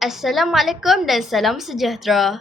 Assalamualaikum dan salam sejahtera.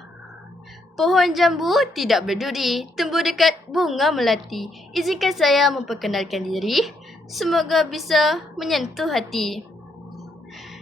Pohon jambu tidak berduri, tumbuh dekat bunga melati. Izinkan saya memperkenalkan diri. Semoga bisa menyentuh hati.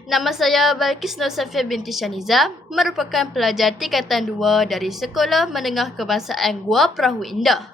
Nama saya Balkis Nur Safia binti Shaniza, merupakan pelajar tingkatan 2 dari Sekolah Menengah Kebangsaan Gua Perahu Indah.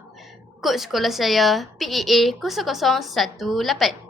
Kod sekolah saya PEA 0018.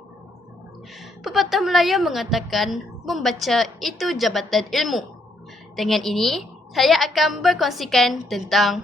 Pepatah Melayu mengatakan membaca itu jabatan ilmu. Dengan ini, saya akan berkongsikan tentang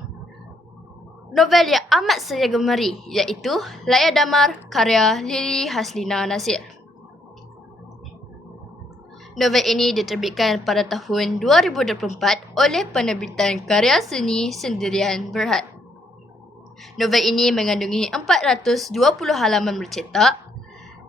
novel yang amat saya gemari iaitu Layar Damar karya Lili Haslina Nasir. Novel ini diterbitkan pada tahun 2024 oleh penerbitan karya seni Sendirian Berhad. Novel ini mengandungi 420 halaman bercetak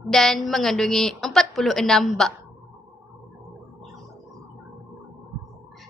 dan mengandungi 46 bab.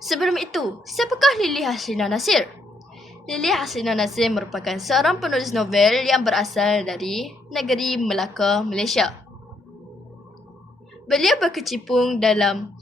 Sebelum itu, siapakah Lili Haslina Nasir? Lili Haslina Nasir merupakan seorang penulis novel yang berasal dari negeri Melaka, Malaysia. Beliau berkecimpung dalam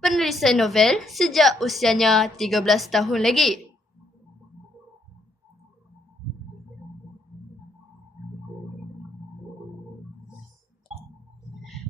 penulisan novel sejak usianya 13 tahun lagi.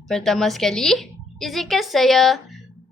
Pertama sekali, izinkan saya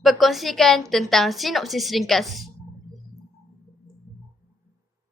berkongsikan tentang sinopsis ringkas.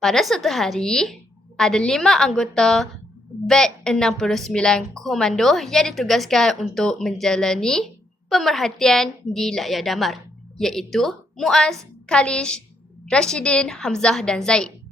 Pada suatu hari, ada lima anggota BAT 69 Komando yang ditugaskan untuk menjalani pemerhatian di Layar Damar, iaitu Muaz, Kalish, Rashidin, Hamzah dan Zaid.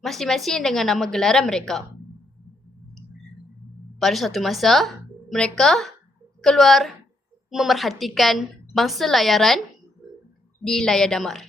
Masing-masing dengan nama gelaran mereka. Pada suatu masa, mereka keluar memerhatikan bangsa layaran di layar damar.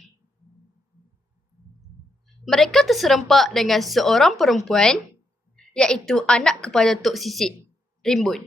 Mereka terserempak dengan seorang perempuan iaitu anak kepada Tok Sisik, Rimbun.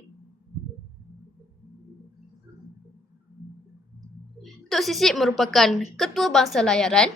Tok Sisik merupakan ketua bangsa layaran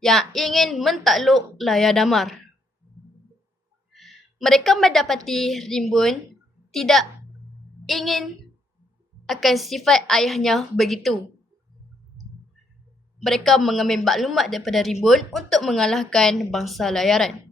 yang ingin mentakluk layar damar. Mereka mendapati Rimbun tidak ingin akan sifat ayahnya begitu. Mereka mengambil maklumat daripada Rimbun untuk mengalahkan bangsa layaran.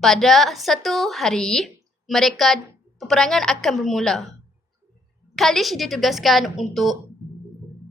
Pada satu hari, mereka peperangan akan bermula. Kalish ditugaskan untuk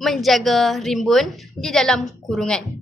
menjaga Rimbun di dalam kurungan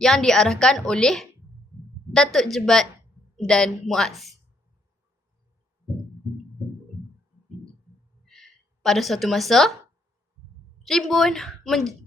yang diarahkan oleh Datuk Jebat dan Muaz. Pada suatu masa, Rimbun men-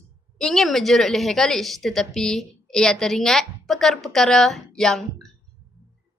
ingin menjerut leher Kalish tetapi ia teringat perkara-perkara yang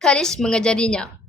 Kalish mengajarinya.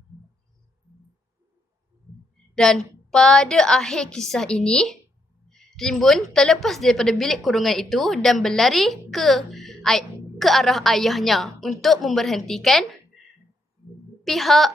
Dan pada akhir kisah ini, Rimbun terlepas daripada bilik kurungan itu dan berlari ke ke arah ayahnya untuk memberhentikan pihak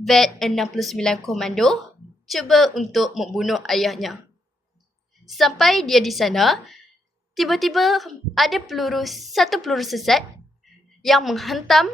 VAT 69 Komando cuba untuk membunuh ayahnya. Sampai dia di sana, tiba-tiba ada peluru satu peluru sesat yang menghantam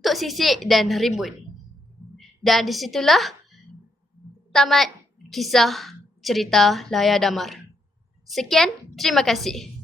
Tok Sisik dan Rimbun. Dan disitulah tamat kisah cerita Layar Damar. Sekian, terima kasih.